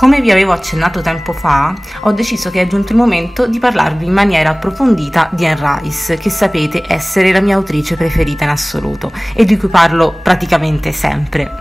Come vi avevo accennato tempo fa, ho deciso che è giunto il momento di parlarvi in maniera approfondita di Anne Rice, che sapete essere la mia autrice preferita in assoluto e di cui parlo praticamente sempre.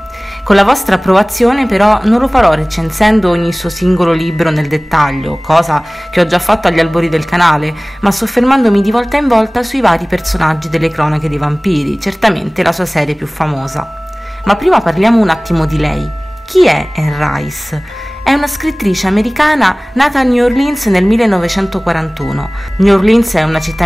Con la vostra approvazione però non lo farò recensendo ogni suo singolo libro nel dettaglio, cosa che ho già fatto agli albori del canale, ma soffermandomi di volta in volta sui vari personaggi delle cronache dei vampiri, certamente la sua serie più famosa. Ma prima parliamo un attimo di lei. Chi è Anne Rice? È una scrittrice americana nata a New Orleans nel 1941. New Orleans è una città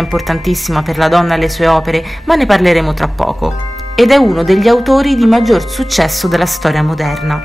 importantissima per la donna e le sue opere, ma ne parleremo tra poco. Ed è uno degli autori di maggior successo della storia moderna.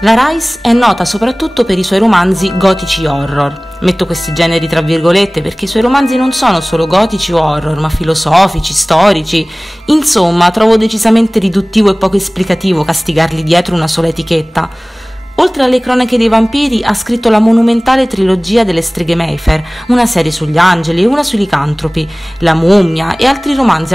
La Rice è nota soprattutto per i suoi romanzi gotici horror. Metto questi generi tra virgolette perché i suoi romanzi non sono solo gotici o horror, ma filosofici, storici. Insomma, trovo decisamente riduttivo e poco esplicativo castigarli dietro una sola etichetta. Oltre alle cronache dei vampiri, ha scritto la monumentale trilogia delle streghe Mayfair, una serie sugli angeli e una sui licantropi, La mummia e altri romanzi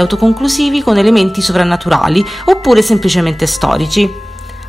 autoconclusivi con elementi sovrannaturali oppure semplicemente storici.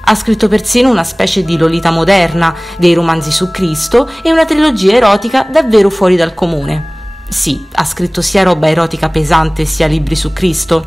Ha scritto persino una specie di Lolita moderna, dei romanzi su Cristo e una trilogia erotica davvero fuori dal comune. Sì, ha scritto sia roba erotica pesante sia libri su Cristo.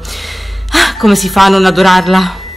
Ah, come si fa a non adorarla?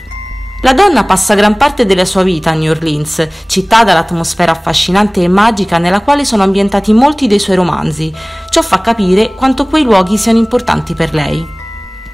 La donna passa gran parte della sua vita a New Orleans, città dall'atmosfera affascinante e magica nella quale sono ambientati molti dei suoi romanzi. Ciò fa capire quanto quei luoghi siano importanti per lei.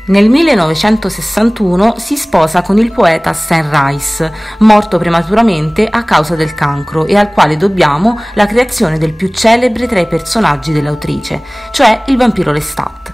Nel 1961 si sposa con il poeta Stan Rice, morto prematuramente a causa del cancro e al quale dobbiamo la creazione del più celebre tra i personaggi dell'autrice, cioè il vampiro Lestat.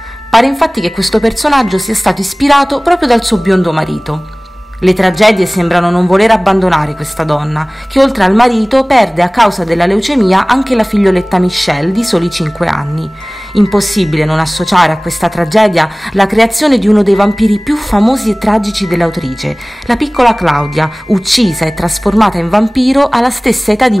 Pare infatti che questo personaggio sia stato ispirato proprio dal suo biondo marito. Le tragedie sembrano non voler abbandonare questa donna, che oltre al marito perde a causa della leucemia anche la figlioletta Michelle di soli 5 anni. Impossibile non associare a questa tragedia la creazione di uno dei vampiri più famosi e tragici dell'autrice, la piccola Claudia, uccisa e trasformata in vampiro alla stessa età di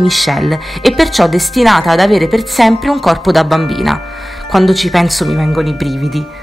Michelle e perciò destinata ad avere per sempre un corpo da bambina. Quando ci penso mi vengono i brividi.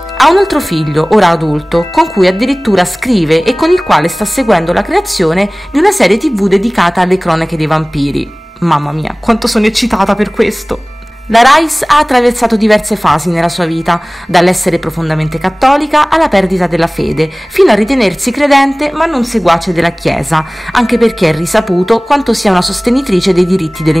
Ha un altro figlio, ora adulto, con cui addirittura scrive e con il quale sta seguendo la creazione di una serie tv dedicata alle cronache dei vampiri. Mamma mia, quanto sono eccitata per questo! La Rice ha attraversato diverse fasi nella sua vita, dall'essere profondamente cattolica alla perdita della fede, fino a ritenersi credente ma non seguace della Chiesa, anche perché è risaputo quanto sia una sostenitrice dei diritti delle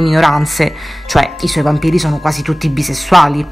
minoranze, cioè i suoi vampiri sono quasi tutti bisessuali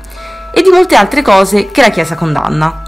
e di molte altre cose che la Chiesa condanna.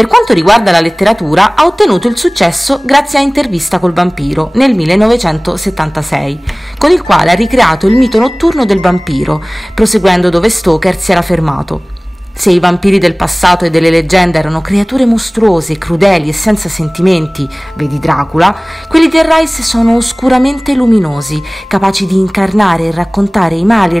Per quanto riguarda la letteratura, ha ottenuto il successo grazie a Intervista col vampiro nel 1976, con il quale ha ricreato il mito notturno del vampiro, proseguendo dove Stoker si era fermato. Se i vampiri del passato e delle leggende erano creature mostruose, crudeli e senza sentimenti, vedi Dracula, quelli del Rice sono oscuramente luminosi, capaci di incarnare e raccontare i mali e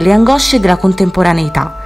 le angosce della contemporaneità.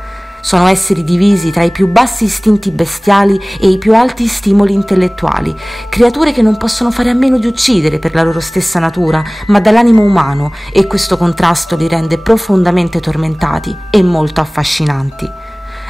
Sono esseri divisi tra i più bassi istinti bestiali e i più alti stimoli intellettuali, creature che non possono fare a meno di uccidere per la loro stessa natura, ma dall'animo umano, e questo contrasto li rende profondamente tormentati e molto affascinanti.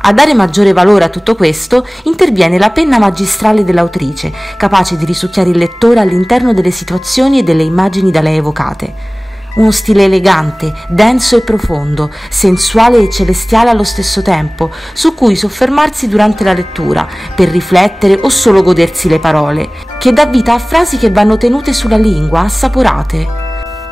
A dare maggiore valore a tutto questo interviene la penna magistrale dell'autrice, capace di risucchiare il lettore all'interno delle situazioni e delle immagini da lei evocate uno stile elegante, denso e profondo, sensuale e celestiale allo stesso tempo, su cui soffermarsi durante la lettura, per riflettere o solo godersi le parole, che dà vita a frasi che vanno tenute sulla lingua, assaporate.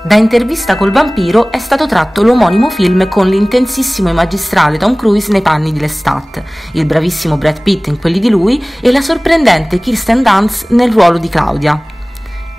Da intervista col vampiro è stato tratto l'omonimo film con l'intensissimo e magistrale Tom Cruise nei panni di Lestat, il bravissimo Brad Pitt in quelli di lui e la sorprendente Kirsten Dunst nel ruolo di Claudia.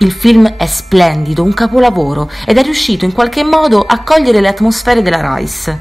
Il film è splendido, un capolavoro, ed è riuscito in qualche modo a cogliere le atmosfere della Rice.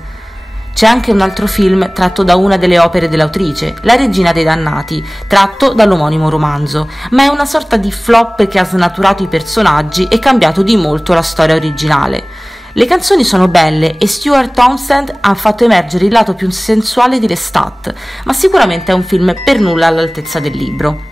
C'è anche un altro film tratto da una delle opere dell'autrice, La regina dei dannati, tratto dall'omonimo romanzo, ma è una sorta di flop che ha snaturato i personaggi e cambiato di molto la storia originale. Le canzoni sono belle e Stuart Townsend ha fatto emergere il lato più sensuale di Lestat, ma sicuramente è un film per nulla all'altezza del libro.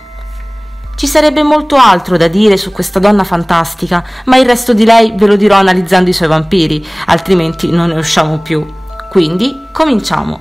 Ci sarebbe molto altro da dire su questa donna fantastica, ma il resto di lei ve lo dirò analizzando i suoi vampiri, altrimenti non ne usciamo più. Quindi, cominciamo.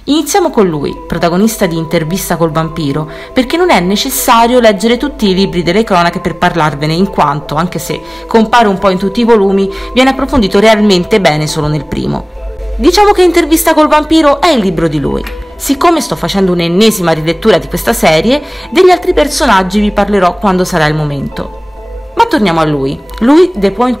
Iniziamo con lui, protagonista di Intervista col vampiro, perché non è necessario leggere tutti i libri delle cronache per parlarvene, in quanto, anche se compare un po' in tutti i volumi, viene approfondito realmente bene solo nel primo. Diciamo che Intervista col vampiro è il libro di lui. Siccome sto facendo un'ennesima rilettura di questa serie, degli altri personaggi vi parlerò quando sarà il momento. Ma torniamo a lui, lui de Point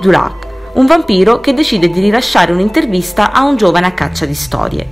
du Lac, un vampiro che decide di rilasciare un'intervista a un giovane a caccia di storie.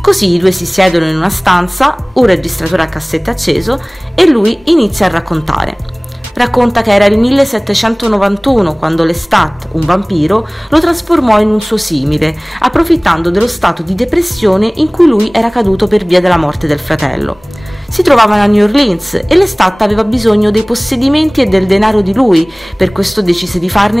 Così i due si siedono in una stanza, un registratore a cassette acceso e lui inizia a raccontare. Racconta che era il 1791 quando Lestat, un vampiro, lo trasformò in un suo simile, approfittando dello stato di depressione in cui lui era caduto per via della morte del fratello. Si trovavano a New Orleans e Lestat aveva bisogno dei possedimenti e del denaro di lui, per questo decise di farne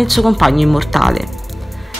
il suo compagno immortale.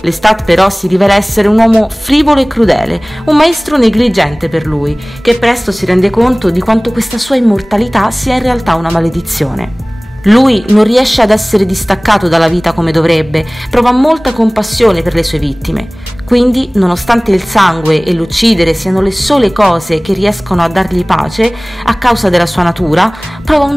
Lestat però si rivela essere un uomo frivolo e crudele, un maestro negligente per lui, che presto si rende conto di quanto questa sua immortalità sia in realtà una maledizione. Lui non riesce ad essere distaccato dalla vita come dovrebbe, prova molta compassione per le sue vittime. Quindi, nonostante il sangue e l'uccidere siano le sole cose che riescono a dargli pace, a causa della sua natura, prova un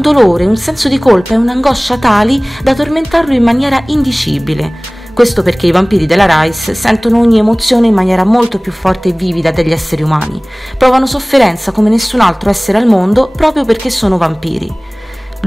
dolore, un senso di colpa e un'angoscia tali da tormentarlo in maniera indicibile. Questo perché i vampiri della Rice sentono ogni emozione in maniera molto più forte e vivida degli esseri umani. Provano sofferenza come nessun altro essere al mondo proprio perché sono vampiri.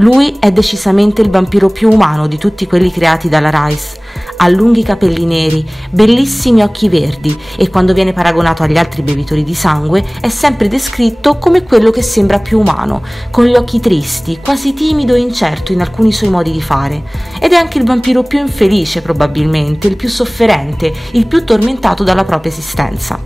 Lui è decisamente il vampiro più umano di tutti quelli creati dalla Rice. Ha lunghi capelli neri, bellissimi occhi verdi e quando viene paragonato agli altri bevitori di sangue è sempre descritto come quello che sembra più umano, con gli occhi tristi, quasi timido e incerto in alcuni suoi modi di fare. Ed è anche il vampiro più infelice probabilmente, il più sofferente, il più tormentato dalla propria esistenza.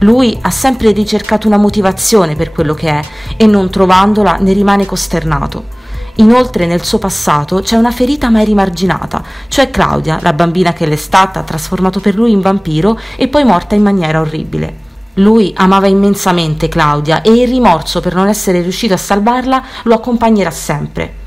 Lui ha sempre ricercato una motivazione per quello che è e non trovandola ne rimane costernato. Inoltre nel suo passato c'è una ferita mai rimarginata, cioè Claudia, la bambina che l'è stata, trasformato per lui in vampiro e poi morta in maniera orribile. Lui amava immensamente Claudia e il rimorso per non essere riuscito a salvarla lo accompagnerà sempre.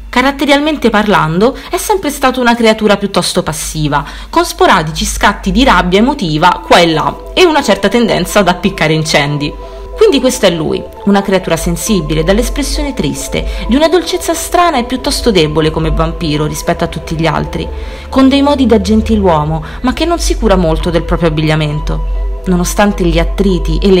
Caratterialmente parlando, è sempre stato una creatura piuttosto passiva, con sporadici scatti di rabbia emotiva qua e là e una certa tendenza ad appiccare incendi. Quindi questo è lui, una creatura sensibile, dall'espressione triste, di una dolcezza strana e piuttosto debole come vampiro rispetto a tutti gli altri, con dei modi da gentiluomo, ma che non si cura molto del proprio abbigliamento. Nonostante gli attriti e le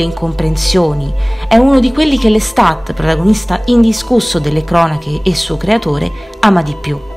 incomprensioni, è uno di quelli che Lestat, protagonista indiscusso delle cronache e suo creatore, ama di più.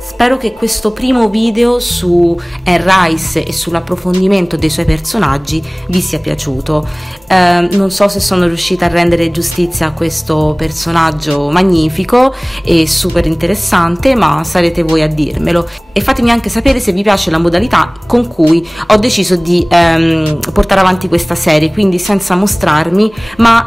Spero che questo primo video su Anne Rice e sull'approfondimento dei suoi personaggi vi sia piaciuto. Eh, non so se sono riuscita a rendere giustizia a questo personaggio magnifico e super interessante, ma sarete voi a dirmelo. E fatemi anche sapere se vi piace la modalità con cui ho deciso di ehm, portare avanti questa serie, quindi senza mostrarmi, ma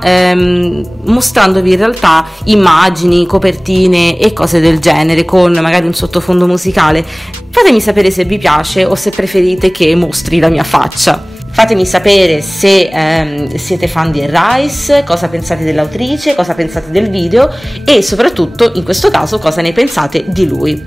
ehm, mostrandovi in realtà immagini, copertine e cose del genere, con magari un sottofondo sottofondo musicale. Fatemi sapere se vi piace o se preferite che mostri la mia faccia. Fatemi sapere se ehm, siete fan di Rice, cosa pensate dell'autrice, cosa pensate del video e soprattutto in questo caso cosa ne pensate di lui.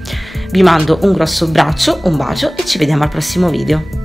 Vi mando un grosso abbraccio, un bacio e ci vediamo al prossimo video.